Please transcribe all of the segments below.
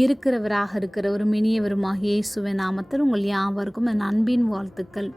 இருக்கிறவராக இருக்கிற ஒரு இனியவருமாக இயேசுவின் நாமத்தில் உங்கள் யாவருக்கும் என் அன்பின் வாழ்த்துக்கள்.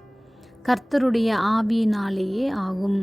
கர்த்தருடைய ஆவியினாலேயே ஆகும்.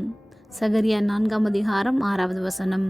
சகரியா நான்காம் அதிகாரம் ஆறாவது வசனம்.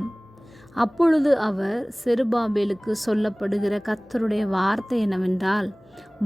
அப்பொழுது அவர் செருபாபேலுக்கு சொல்லப்படுகிற கர்த்தருடைய வார்த்தை என்னவென்றால்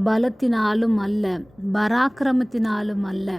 பலத்தினாலும் அல்ல பராக்கிரமத்தினாலும் அல்ல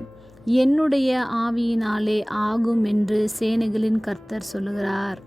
என்னுடைய ஆவியினாலே ஆகும் என்று சேனைகளின் கர்த்தர் சொல்லுகிறார்.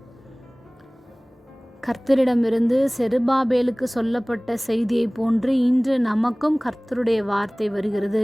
கர்த்தரிடமிருந்து செருபாபேலுக்கு சொல்லப்பட்ட செய்தியை போன்று இன்று நமக்கும் கர்த்தருடைய வார்த்தை வருகிறது.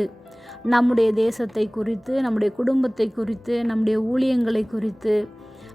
நம்முடைய தேசத்தை குறித்து நம்முடைய குடும்பத்தை குறித்து நம்முடைய ஊழியங்களை குறித்து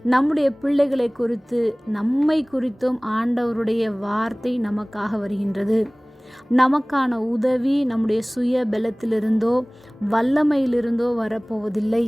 நம்முடைய பிள்ளைகளை குறித்து நம்மை குறித்தும் ஆண்டவருடைய வார்த்தை நமக்காக வருகின்றது. நமக்கான உதவி நம்முடைய சுய பலத்திலிருந்தோ வல்லமையிலிருந்தோ வரப்போவதில்லை.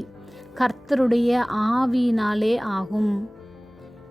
கர்த்தருடைய ஆவியினாலே ஆகும்.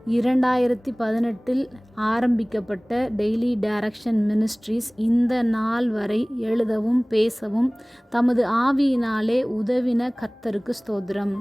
இரண்டாயிரத்தி பதினெட்டில் ஆரம்பிக்கப்பட்ட டெய்லி டைரக்ஷன் மினிஸ்ட்ரீஸ் இந்த நாள் வரை எழுதவும் பேசவும் தமது ஆவியினாலே உதவின கர்த்தருக்கு ஸ்தோத்திரம்.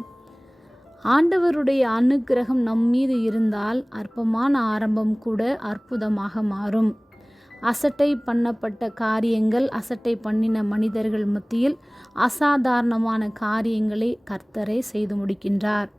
ஆண்டவருடைய அனுக்கிரகம் நம் மீது இருந்தால் அற்பமான ஆரம்பம் கூட அற்புதமாக மாறும். அசட்டை பண்ணப்பட்ட காரியங்கள் அசட்டை பண்ணின மனிதர்கள் மத்தியில் அசாதாரணமான காரியங்களை கர்த்தரை செய்து முடிக்கின்றார்.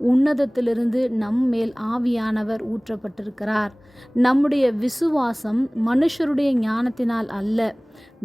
உன்னதத்திலிருந்து நம் மேல் ஆவியானவர் ஊற்றப்பட்டிருக்கிறார். நம்முடைய விசுவாசம் மனுஷருடைய ஞானத்தினால் அல்ல.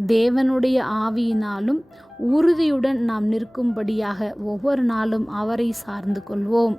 தேவனுடைய ஆவியினாலும் உறுதியுடன் நாம் நிற்கும்படியாக ஒவ்வொரு நாளும் அவரை சார்ந்து கொள்வோம்.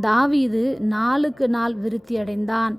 தாவீது நாளுக்கு நாள் விருத்தி அடைந்தான்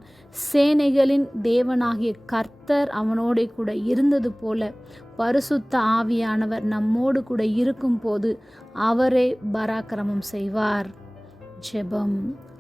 சேனைகளின் தேவனாகிய கர்த்தர் அவனோட கூட இருந்தது போல பரிசுத்த ஆவியானவர் நம்மோடு கூட இருக்கும் போது அவரே பராக்கிரமம் செய்வார். ஜெபம்.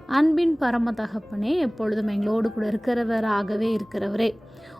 அன்பின் பரம தகப்பனே எப்பொழுதும் எங்களோடு கூட இருக்கிறவராகவே இருக்கிறவரே.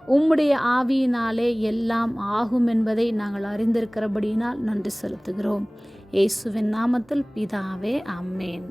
உம்முடைய ஆவியினாலே எல்லாம் ஆகும் என்பதை நாங்கள் அறிந்திருக்கிறபடியினால் நன்றி செலுத்துகிறோம். இயேசுவின் நாமத்தில் பிதாவே அம்மேன்